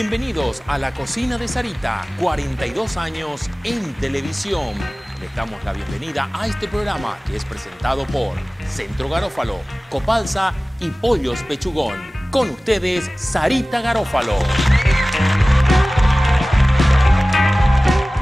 Bienvenidos a la cocina de Sarita, 42 años en televisión. Les damos la bienvenida a este programa que es presentado por Centro Garófalo, Copalsa y Pollos Pechugón. Con ustedes, Sarita Garófalo.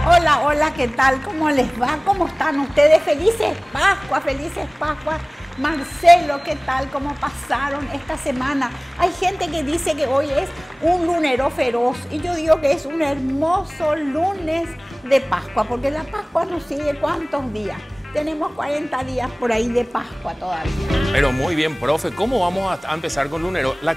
Hola, hola, ¿qué tal? ¿Cómo les va? ¿Cómo están ustedes? Felices Pascua, felices Pascua. Marcelo, ¿qué tal? ¿Cómo pasaron esta semana? Hay gente que dice que hoy es un lunero feroz y yo digo que es un hermoso lunes de Pascua, porque la Pascua nos sigue cuántos días. Tenemos 40 días por ahí de Pascua todavía. Pero muy bien, profe, ¿cómo vamos a empezar con lunero? La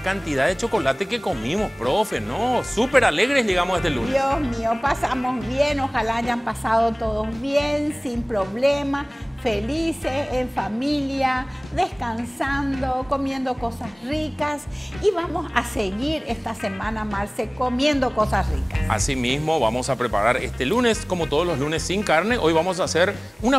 cantidad de chocolate que comimos, profe, no, súper alegres llegamos este lunes. Dios mío, pasamos bien, ojalá hayan pasado todos bien, sin problema felices, en familia, descansando, comiendo cosas ricas y vamos a seguir esta semana, Marce, comiendo cosas ricas. Asimismo, vamos a preparar este lunes, como todos los lunes sin carne, hoy vamos a hacer una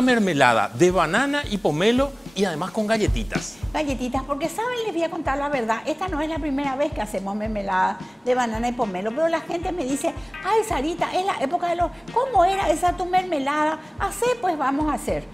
mermelada de banana y pomelo y además con galletitas. Galletitas, porque saben, les voy a contar la verdad, esta no es la primera vez que hacemos mermelada de banana y pomelo, pero la gente me dice, ay Sarita, es la época de los, ¿cómo era esa tu mermelada? Hacé, pues vamos a hacer.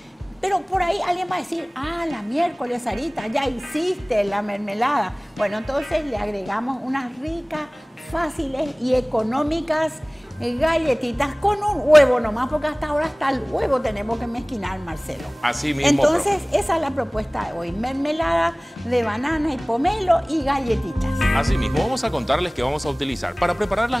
Pero por ahí alguien va a decir, ah, la miércoles, Sarita, ya hiciste la mermelada. Bueno, entonces le agregamos unas ricas, fáciles y económicas galletitas con un huevo nomás, porque hasta ahora hasta el huevo tenemos que mezquinar, Marcelo. Así mismo. Entonces, esa es la propuesta de hoy, mermelada de banana y pomelo y galletitas. Así mismo, vamos a contarles que vamos a utilizar para preparar las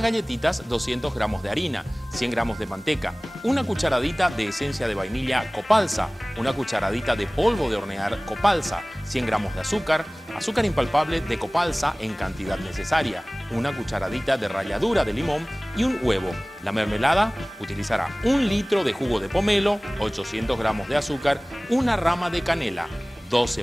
galletitas 200 gramos de harina, 100 gramos de manteca, una cucharadita de esencia de vainilla copalsa, una cucharadita de polvo de hornear copalsa, 100 gramos de azúcar, azúcar impalpable de copalsa en cantidad necesaria, una cucharadita de ralladura de limón y un huevo. La mermelada utilizará un litro de jugo de pomelo, 800 gramos de azúcar, una rama de canela, 12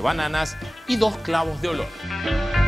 bananas y dos clavos de olor.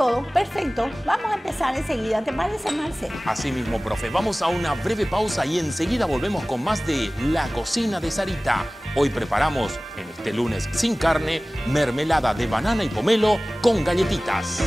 Todo, perfecto. Vamos a empezar enseguida, ¿te parece, Marce? Así mismo, profe. Vamos a una breve pausa y enseguida volvemos con más de La Cocina de Sarita. Hoy preparamos, en este lunes sin carne, mermelada de banana y pomelo con galletitas.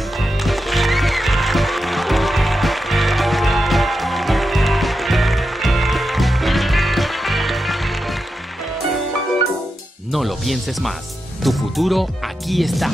No lo pienses más. Tu futuro aquí está.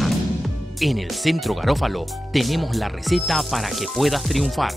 En el Centro Garófalo tenemos la receta para que puedas triunfar.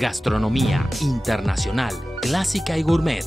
Gastronomía internacional, clásica y gourmet.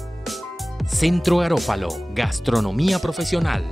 Centro Garófalo, gastronomía profesional.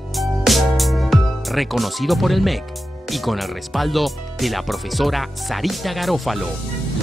Reconocido por el MEC y con el respaldo de la profesora Sarita Garófalo,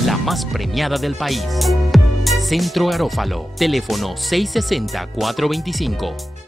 la más premiada del país. Centro Garófalo, teléfono 660-425.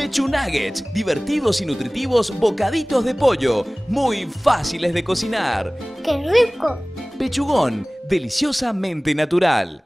Pechu Nuggets, divertidos y nutritivos bocaditos de pollo, muy fáciles de cocinar. ¡Qué rico! Pechugón, deliciosamente natural.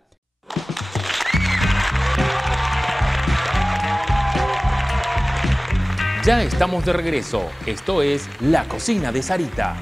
Ya estamos de regreso. Esto es La Cocina de Sarita.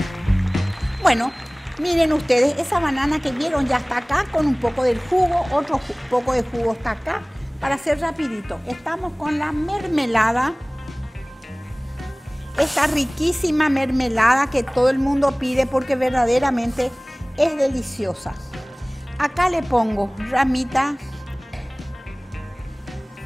Bueno, miren ustedes, esa banana que vieron ya está acá con un poco del jugo, otro ju- poco de jugo está acá. Para hacer rapidito, estamos con la mermelada. Esta riquísima mermelada que todo el mundo pide porque verdaderamente es deliciosa. Acá le pongo ramita,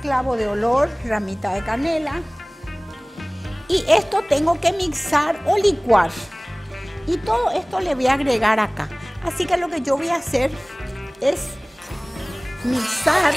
clavo de olor, ramita de canela. Y esto tengo que mixar o licuar. Y todo esto le voy a agregar acá. Así que lo que yo voy a hacer es mixar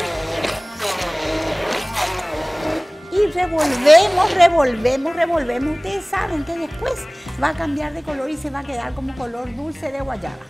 y revolvemos, revolvemos, revolvemos. Ustedes saben que después va a cambiar de color y se va a quedar como color dulce de guayaba.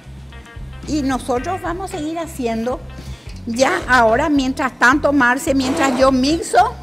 Y nosotros vamos a seguir haciendo ya ahora, mientras tanto, Marce, mientras yo mixo,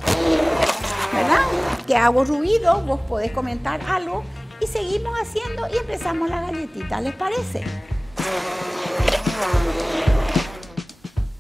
¿verdad? Que hago ruido, vos podés comentar algo y seguimos haciendo y empezamos la galletita, ¿les parece?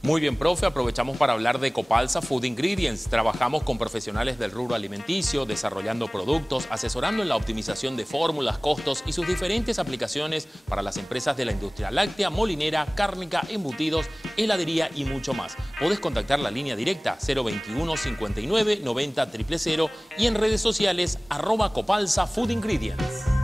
Muy bien, profe, aprovechamos para hablar de Copalsa Food Ingredients. Trabajamos con profesionales del rubro alimenticio, desarrollando productos, asesorando en la optimización de fórmulas, costos y sus diferentes aplicaciones para las empresas de la industria láctea, molinera, cárnica, embutidos, heladería y mucho más. Puedes contactar la línea directa 021 59 90 000 y en redes sociales arroba Copalsa Food Ingredients.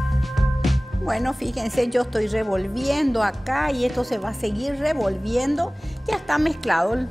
Bueno, fíjense, yo estoy revolviendo acá y esto se va a seguir revolviendo. Ya está mezclado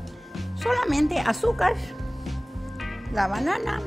solamente azúcar, la banana,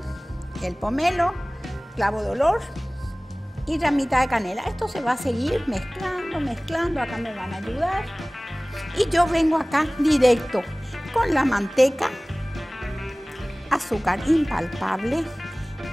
el pomelo, clavo de olor y ramita de canela. Esto se va a seguir mezclando, mezclando. Acá me van a ayudar. Y yo vengo acá directo con la manteca, azúcar impalpable.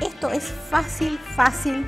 Esto es fácil, fácil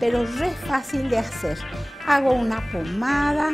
pero re fácil de hacer. Hago una pomada,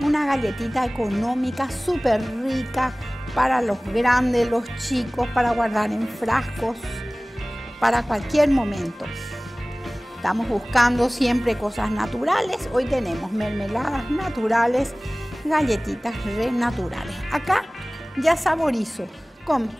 una galletita económica súper rica para los grandes, los chicos, para guardar en frascos, para cualquier momento. Estamos buscando siempre cosas naturales. Hoy tenemos mermeladas naturales, galletitas re naturales. Acá ya saborizo con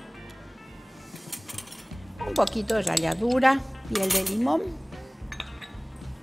un poquito de ralladura, piel de limón,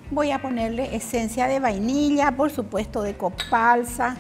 Voy a ponerle esencia de vainilla, por supuesto de copalsa,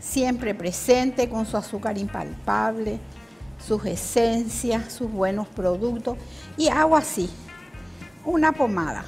siempre presente con su azúcar impalpable, sus esencias, sus buenos productos. Y hago así, una pomada.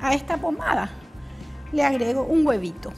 A esta pomada le agrego un huevito.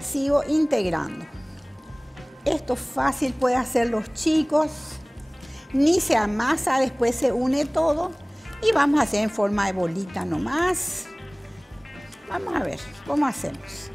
Sigo integrando. Esto fácil puede hacer los chicos. Ni se amasa, después se une todo y vamos a hacer en forma de bolita nomás. Vamos a ver cómo hacemos.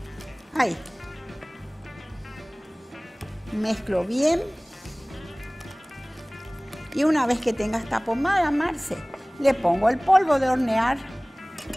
Ahí. Mezclo bien. Y una vez que tenga esta pomada, Marce, le pongo el polvo de hornear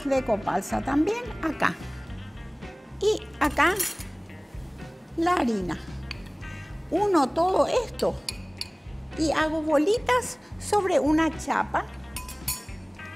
de copalsa también acá. Y acá la harina. Uno todo esto y hago bolitas sobre una chapa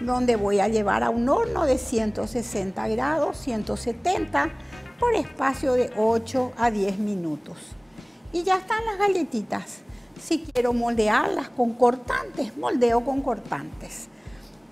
donde voy a llevar a un horno de 160 grados, 170, por espacio de 8 a 10 minutos. Y ya están las galletitas. Si quiero moldearlas con cortantes, moldeo con cortantes.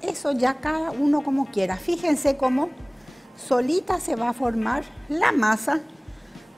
Eso ya cada uno como quiera. Fíjense cómo solita se va a formar la masa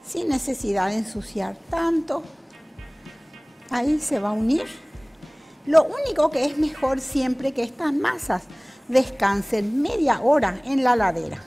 sin necesidad de ensuciar tanto. Ahí se va a unir lo único que es mejor siempre que estas masas descansen media hora en la ladera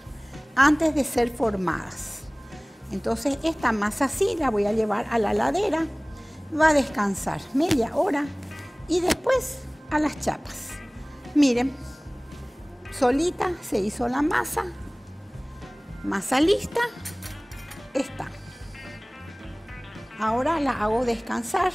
antes de ser formadas. Entonces esta masa sí la voy a llevar a la ladera, va a descansar media hora y después a las chapas. Miren, solita se hizo la masa, masa lista, está. Ahora la hago descansar,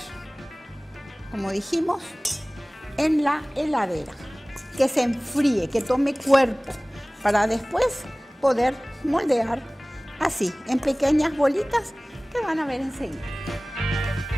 como dijimos, en la heladera, que se enfríe, que tome cuerpo, para después poder moldear así, en pequeñas bolitas que van a ver enseguida.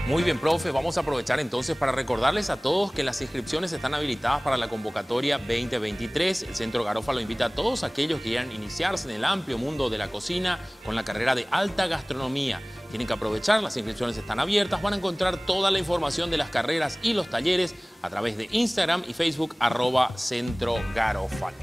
Muy bien, profe. Vamos a aprovechar entonces para recordarles a todos que las inscripciones están habilitadas para la convocatoria 2023. El Centro Garófalo invita a todos aquellos que quieran iniciarse en el amplio mundo de la cocina con la carrera de alta gastronomía. Tienen que aprovechar, las inscripciones están abiertas. Van a encontrar toda la información de las carreras y los talleres a través de Instagram y Facebook arroba Centro Garófalo.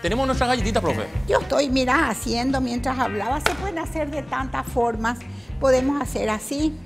Tenemos nuestras galletitas, profe. Yo estoy, mira, haciendo mientras hablaba. Se pueden hacer de tantas formas. Podemos hacer así,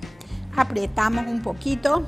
apretamos un poquito.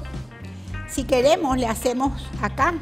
Si queremos le hacemos acá,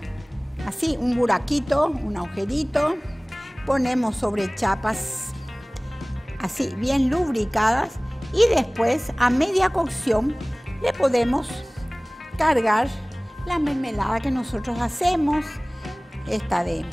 así, un buraquito, un agujerito. Ponemos sobre chapas así, bien lubricadas. Y después, a media cocción, le podemos cargar la mermelada que nosotros hacemos. Esta de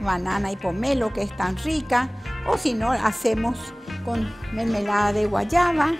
banana y pomelo, que es tan rica. O si no, hacemos con mermelada de guayaba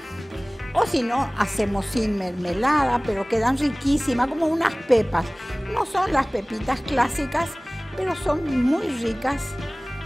o si no, hacemos sin mermelada, pero quedan riquísimas, como unas pepas. No son las pepitas clásicas, pero son muy ricas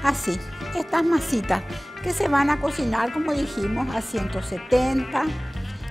así. Estas masitas que se van a cocinar, como dijimos, a 170,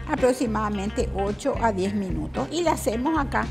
aproximadamente 8 a 10 minutos. Y le hacemos acá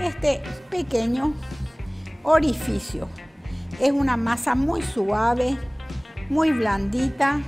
este pequeño orificio. Es una masa muy suave, muy blandita,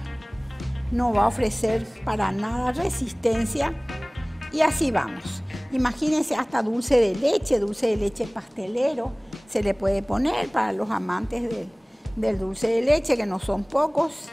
no va a ofrecer para nada resistencia. Y así vamos. Imagínense hasta dulce de leche, dulce de leche pastelero, se le puede poner para los amantes del dulce de leche, que no son pocos.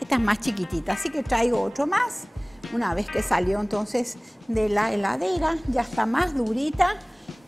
Esta es más chiquitita, así que traigo otro más. Una vez que salió entonces de la heladera, ya está más durita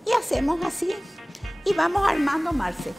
y hacemos así y vamos armando Marce.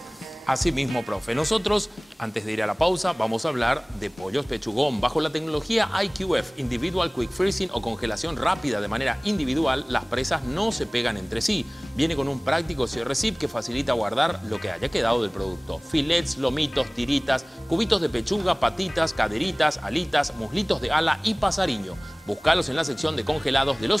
Así mismo, profe. Nosotros, antes de ir a la pausa, vamos a hablar de pollos pechugón. Bajo la tecnología IQF, Individual Quick Freezing o congelación rápida de manera individual, las presas no se pegan entre sí. Viene con un práctico cierre zip que facilita guardar lo que haya quedado del producto. Filets, lomitos, tiritas, cubitos de pechuga, patitas, caderitas, alitas, muslitos de ala y pasariño. Búscalos en la sección de congelados de los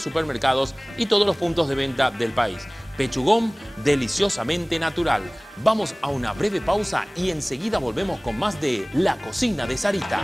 supermercados y todos los puntos de venta del país. Pechugón deliciosamente natural. Vamos a una breve pausa y enseguida volvemos con más de La Cocina de Sarita.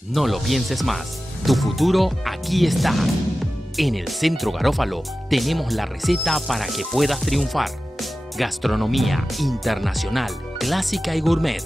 No lo pienses más. Tu futuro aquí está. En el Centro Garófalo tenemos la receta para que puedas triunfar Gastronomía internacional, clásica y gourmet.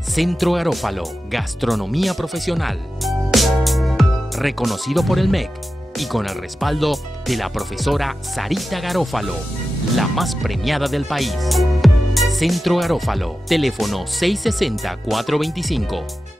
Centro Garófalo, gastronomía profesional. Reconocido por el MEC y con el respaldo de la profesora Sarita Garófalo, la más premiada del país. Centro Garófalo, teléfono 660-425.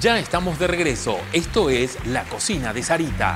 Ya estamos de regreso. Esto es La Cocina de Sarita.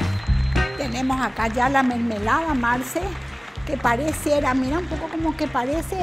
Tenemos acá ya la mermelada, Marce, que pareciera, mira un poco como que parece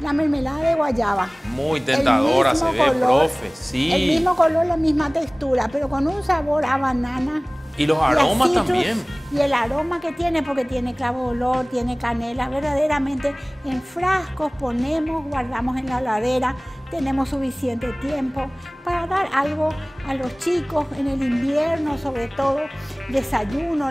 la mermelada de guayaba. Muy tentadora se ve, profe, sí. El mismo color, la misma textura, pero con un sabor a banana. Y los aromas también. Y el aroma que tiene, porque tiene clavo olor, tiene canela, verdaderamente en frascos ponemos, guardamos en la ladera tenemos suficiente tiempo para dar algo a los chicos en el invierno, sobre todo desayuno,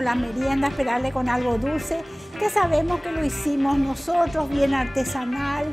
la merienda, esperarle con algo dulce, que sabemos que lo hicimos nosotros, bien artesanal,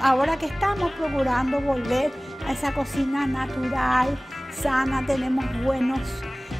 ahora que estamos procurando volver a esa cocina natural, sana, tenemos buenos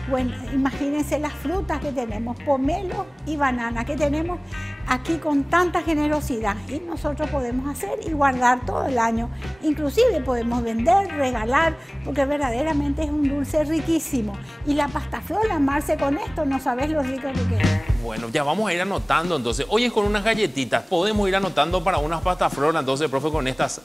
bueno, imagínense las frutas que tenemos, pomelo y banana que tenemos aquí con tanta generosidad y nosotros podemos hacer y guardar todo el año. Inclusive podemos vender, regalar, porque verdaderamente es un dulce riquísimo. Y la pasta flor, amarse con esto, no sabes lo rico que es. Bueno, ya vamos a ir anotando entonces. Hoy es con unas galletitas, podemos ir anotando para unas pasta flor entonces, profe, con estas,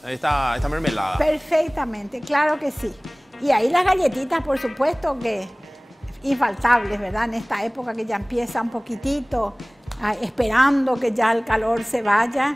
esta, esta mermelada. Perfectamente, claro que sí. Y ahí las galletitas, por supuesto que infaltables, ¿verdad? En esta época que ya empieza un poquitito, ah, esperando que ya el calor se vaya,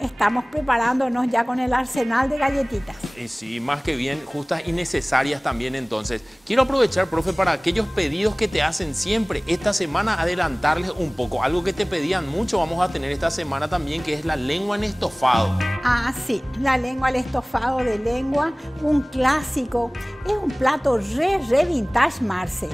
estamos preparándonos ya con el arsenal de galletitas. Y sí, más que bien, justas y necesarias también entonces. Quiero aprovechar, profe, para aquellos pedidos que te hacen siempre, esta semana adelantarles un poco. Algo que te pedían mucho vamos a tener esta semana también, que es la lengua en estofado. Ah, sí, la lengua al estofado de lengua, un clásico. Es un plato re, re vintage, Marce.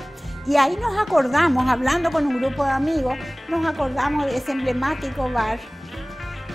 Y ahí nos acordamos, hablando con un grupo de amigos, nos acordamos de ese emblemático bar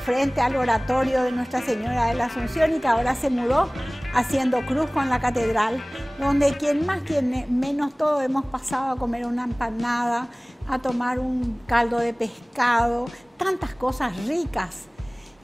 frente al oratorio de Nuestra Señora de la Asunción y que ahora se mudó haciendo cruz con la catedral, donde quien más, quien menos todo hemos pasado a comer una empanada, a tomar un caldo de pescado, tantas cosas ricas.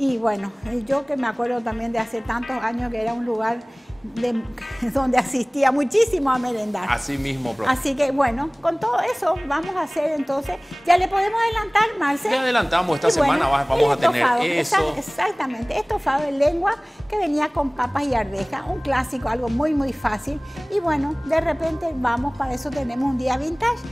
Y bueno, yo que me acuerdo también de hace tantos años que era un lugar donde asistía muchísimo a merendar. Así mismo, profe. Así que bueno, con todo eso vamos a hacer entonces, ya le podemos adelantar, Marce. Ya adelantamos, esta semana vamos a tener eso. Exactamente, estofado de lengua que venía con papas y arvejas, un clásico, algo muy muy fácil. Y bueno, de repente vamos, para eso tenemos un día vintage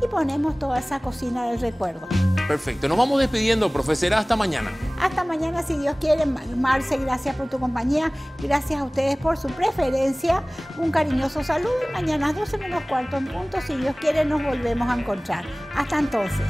y ponemos toda esa cocina del recuerdo. Perfecto, nos vamos despidiendo, profesora, hasta mañana. Hasta mañana, si Dios quiere. Marce, gracias por tu compañía, gracias a ustedes por su preferencia, un cariñoso saludo y mañana a 12 menos cuarto en punto, si Dios quiere, nos volvemos a encontrar. Hasta entonces.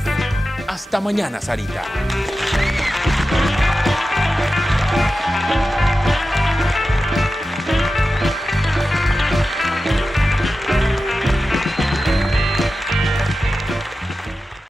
Hasta mañana, Sarita.